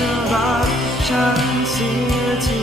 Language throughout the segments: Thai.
จะรักฉันเสียที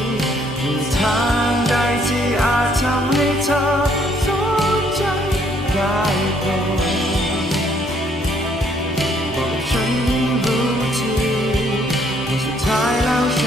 มีทางใดที่อาจทำให้เธอสนใจได้โปรดบอกฉันให้รู้ทีว่าสุดท้ายแล้วฉัน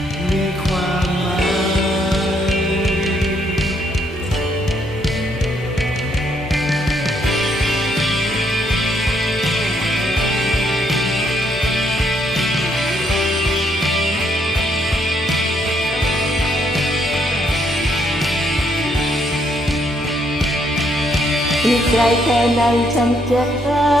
อีกไกลแค่ไหนฉันจะได้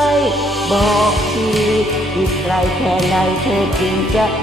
บอกทีอีกไกลแค่ไหนเธอจึงจะ